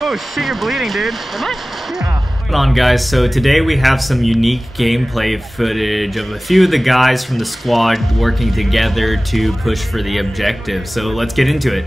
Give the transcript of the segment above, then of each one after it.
Oh shit, you're bleeding, dude. Am I? Yeah. Hold on guys, so today we have some unique gameplay footage of a few of the guys from the squad working together to push for the objective. So let's get into it.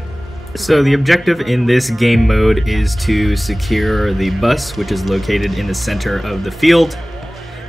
So the objective in this game mode is to secure the bus, which is located in the center of the field.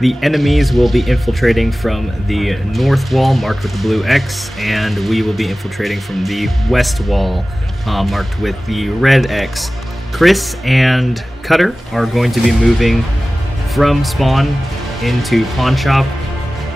The enemies will be infiltrating from the north wall, marked with the blue X, and we will be infiltrating from the west wall, uh, marked with the red X. Chris and Cutter are going to be moving from spawn into pawn shop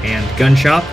and gun shop.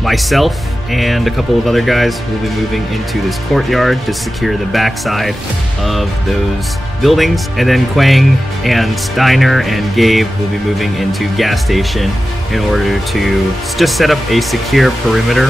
Myself and a couple of other guys will be moving into this courtyard to secure the backside of those buildings. And then Quang and Steiner and Gabe will be moving into gas station in order to just set up a secure perimeter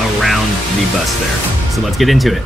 around the bus there. So let's get into it.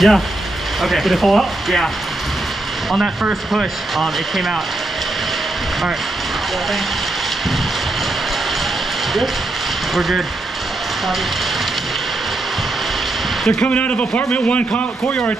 Yeah. Okay. Did it fall out? Yeah. On that first push, um, it came out. All right. Good. We're good. They're coming out of apartment one courtyard.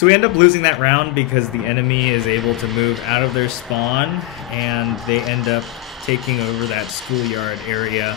So we end up losing that round because the enemy is able to move out of their spawn and they end up taking over that schoolyard area.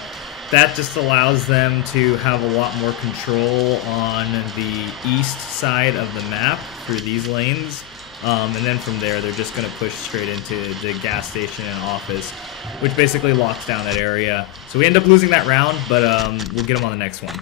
That just allows them to have a lot more control on the east side of the map through these lanes. Um, and then from there, they're just going to push straight into the gas station and office, which basically locks down that area. So we end up losing that round, but um, we'll get them on the next one.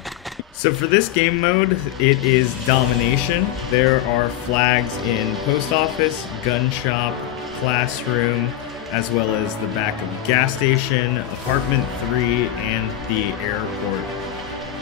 So for this game mode, it is domination. There are flags in post office, gun shop, classroom, as well as the back of gas station, apartment 3, and the airport.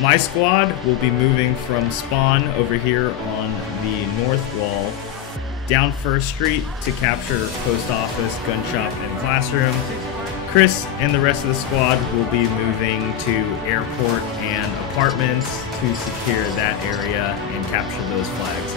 My squad will be moving from spawn over here on the north wall down First Street to capture post office, gun shop, and classroom. Chris and the rest of the squad will be moving to airport and apartments to secure that area and capture those flags.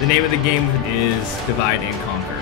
The name of the game is Divide and Conquer.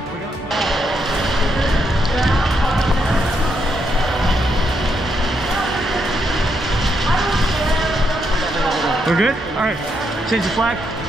We're good? All right. Change the flag.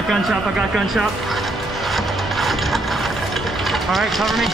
Got gun shop, I got gun shop. All right, cover me.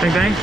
Bang bang.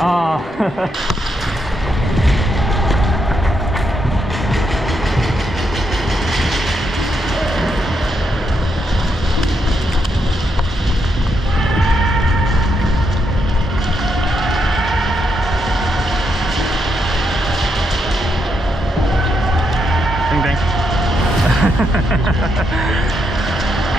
Ah.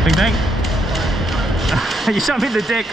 you shot me the dick.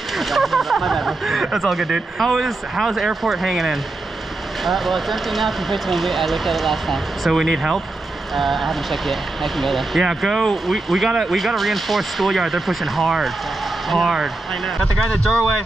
My bad, bro. That's all good, dude. How is how's airport hanging in? Uh, well, it's empty now compared to when we, I looked at it last time. So we need help. Uh, I haven't checked yet. I can go there. Yeah, go. We, we gotta we gotta reinforce schoolyard. They're pushing hard, hard. I know. Got the guy in the doorway.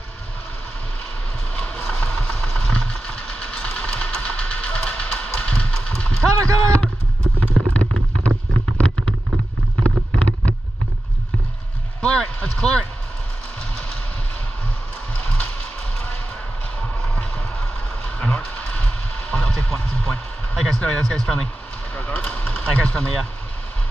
Cover, cover, cover.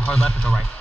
Go hard left or go right.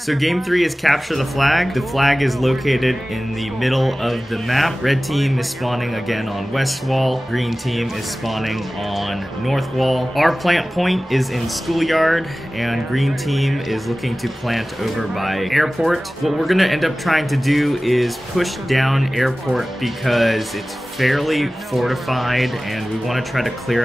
So game three is capture the flag. The flag is located in the middle of the map. Red team is spawning again on west wall. Green team is spawning on north wall. Our plant point is in schoolyard and green team is looking to plant over by airport. What we're gonna end up trying to do is push down airport because it's fairly fortified and we want to try to clear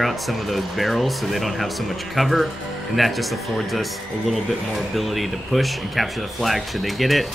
out some of those barrels so they don't have so much cover and that just affords us a little bit more ability to push and capture the flag should they get it.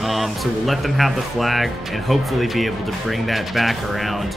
Um, so we'll let them have the flag and hopefully be able to bring that back around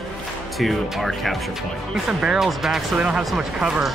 to our capture point. Bring some barrels back so they don't have so much cover.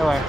Okay.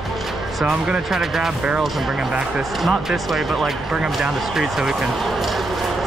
So I'm gonna try to grab barrels and bring them back this, not this way, but like bring them down the street so we can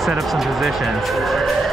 set up some positions.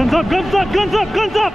Guns up, guns up, guns up, guns up!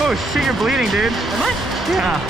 Oh shit, you're bleeding, dude. Am I? Yeah.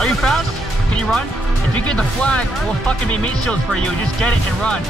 Are you fast? Can you run? If you get the flag, we'll fucking be meat shields for you. Just get it and run.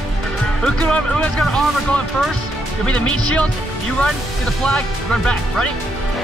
Who can who has got armor going first? You'll be the meat shield. You run, get the flag, run back. Ready?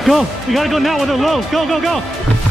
Go! We gotta go now with the low. Go, go, go!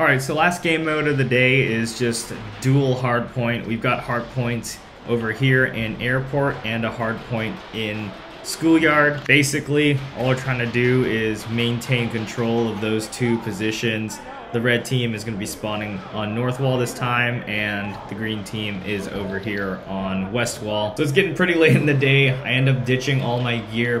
All right, so last game mode of the day is just dual hardpoint. We've got hard points over here in airport and a hardpoint in schoolyard. Basically, all we're trying to do is maintain control of those two positions. The red team is going to be spawning on north wall this time, and the green team is over here on west wall. So it's getting pretty late in the day. I end up ditching all my gear,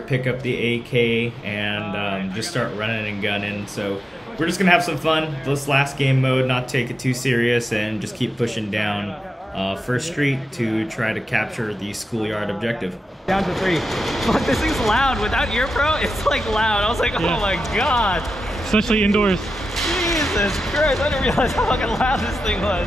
pick up the AK, and um, just start running and gunning. So we're just gonna have some fun this last game mode, not take it too serious, and just keep pushing down uh, First Street to try to capture the schoolyard objective. Down to three. But this thing's loud. Without ear pro, it's like loud. I was like, oh Yeah. my god. Especially indoors. Jesus Christ. I didn't realize how fucking loud this thing was.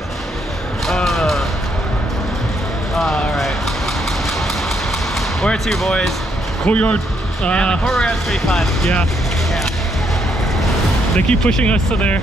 Uh, Alright. Where to, boys? Courtyard. Yeah, the Uh, courtyard's pretty fun. yeah. They keep pushing us to there.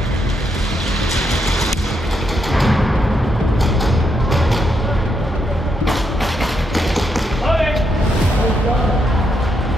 Loading.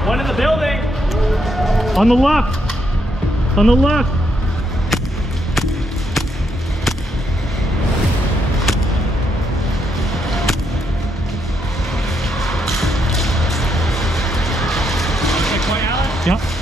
One in the building. On the left. On the left.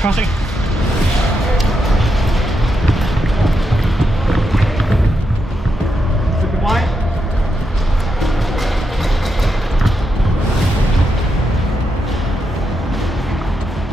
Crossing.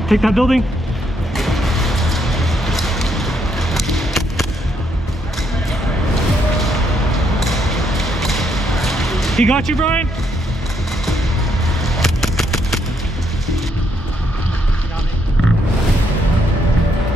Take that building. He got you, Brian?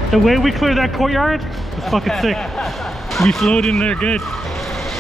The way we cleared that courtyard was fucking sick. We flowed in there good.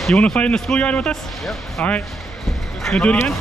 You want to fight in the schoolyard with us? Yep. All right. Gonna do it again?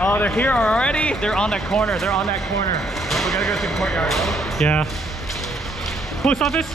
Oh, they're here already? They're on that corner. They're on that corner. Gotta go through the courtyard. Yeah. Post office?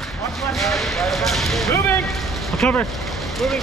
Moving! I'll cover. Moving.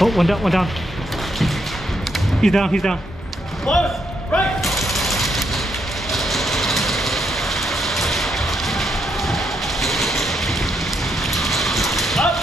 Oh, one down, one down. He's down, he's down. Close! Right! Up!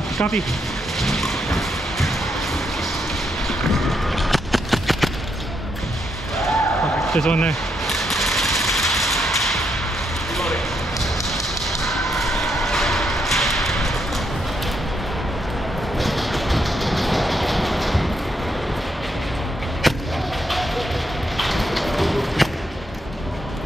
Copy. There's one there.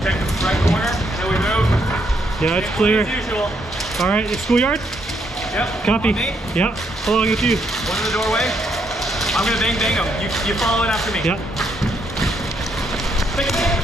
Check the right corner, and then we move. Yeah, it's clear. All right, it's schoolyard. Yep. Copy. On me. Yeah, along with you. One in the doorway. I'm gonna bang bang him. You, you follow it after me. Yeah. Bang, bang.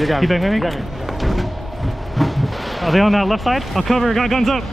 You got me. bang, bang, bang. Are they on that left side? I'll cover. Got guns up.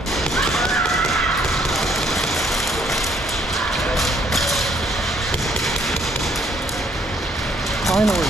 Finally.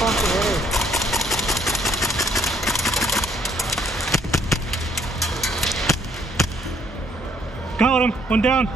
Fucking A. Got him. One down.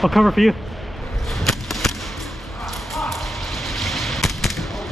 I'll cover for you.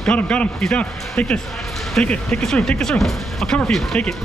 Got him, got him. He's down. Take this. Take it. Take this room. Take this room. I'll cover for you. Take it.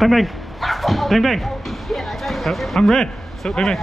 Bang, bang. Bang, bang. Uh, I'm red. So, bang, bang.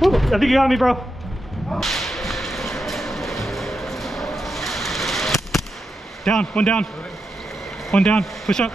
Woo, I think you got me, bro. Down, one down. One down. Push up.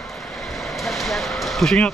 Pushing up.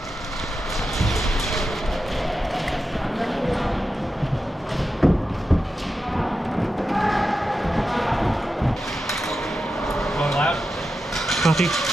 Going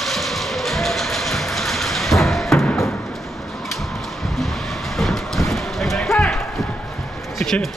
shit.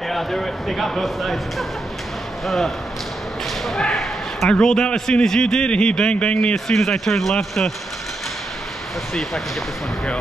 Yeah, they were, they got both sides. I rolled out as soon as you did, and he bang banged me as soon as I turned left. Uh, Let's see if I can get this one to go.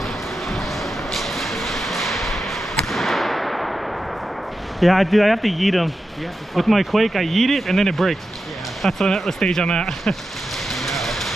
yeah, I do. I have to yeet him. You to With my Quake, I yeet it, and then it breaks. Yeah. That's the, the stage I'm at.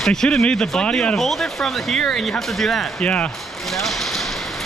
they should have made the body you out of. hold it from here and you have to do that. Yeah, You know?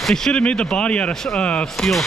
they should have made the body out of uh, steel.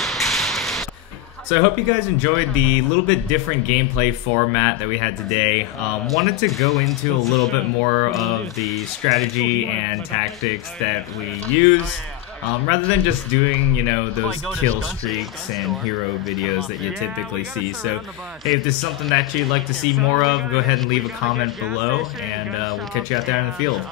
So I hope you guys enjoyed the little bit different gameplay format that we had today. Um, wanted to go into a little bit more of the strategy and tactics that we use. Um, rather than just doing, you know, those kill streaks and hero videos that you typically see. So, hey, if this is something that you'd like to see more of, go ahead and leave a comment below, and uh, we'll catch you out there in the field.